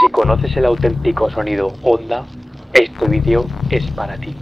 Si conoces el auténtico sonido Honda, este vídeo es para ti.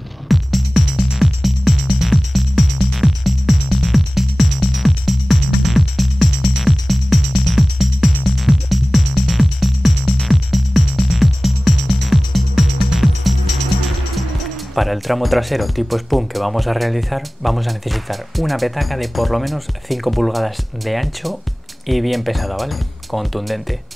Para el tramo trasero tipo Spoon que vamos a realizar, vamos a necesitar una petaca de por lo menos 5 pulgadas de ancho y bien pesada, ¿vale? Contundente.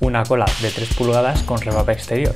Una cola de 3 pulgadas con rebaba exterior.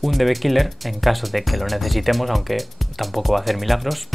Un DB Killer en caso de que lo necesitemos, aunque tampoco va a hacer milagros.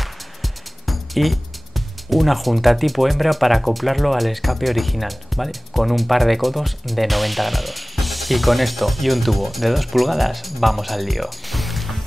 Y una junta tipo hembra para acoplarlo al escape original, ¿vale? Con un par de codos de 90 grados. Y con esto y un tubo de 2 pulgadas, vamos al lío.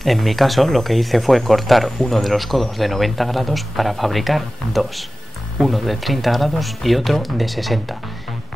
En mi caso lo que hice fue cortar uno de los codos de 90 grados para fabricar dos, uno de 30 grados y otro de 60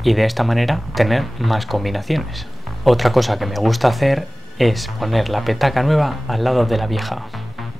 y de esta manera tener más combinaciones. Otra cosa que me gusta hacer es poner la petaca nueva al lado de la vieja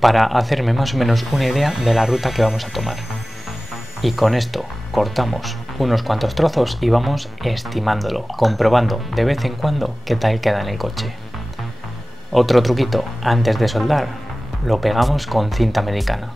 para hacerme más o menos una idea de la ruta que vamos a tomar. Y con esto cortamos unos cuantos trozos y vamos estimándolo, comprobando de vez en cuando qué tal queda en el coche. Otro truquito, antes de soldar, lo pegamos con cinta americana.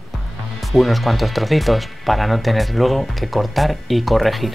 Unos cuantos trocitos para no tener luego que cortar y corregir.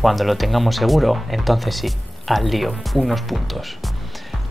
Cuando lo tengamos seguro, entonces sí, al lío, unos puntos.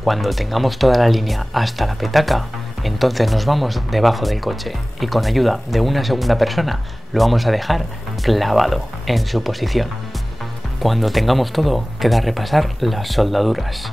Cuando tengamos toda la línea hasta la petaca, entonces nos vamos debajo del coche y con ayuda de una segunda persona lo vamos a dejar clavado en su posición. Cuando tengamos todo, queda repasar las soldaduras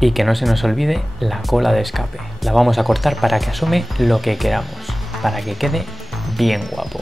y que no se nos olvide la cola de escape. La vamos a cortar para que asome lo que queramos, para que quede bien guapo.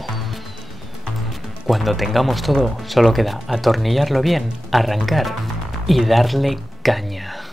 Cuando tengamos todo, solo queda atornillarlo bien, arrancar y darle caña.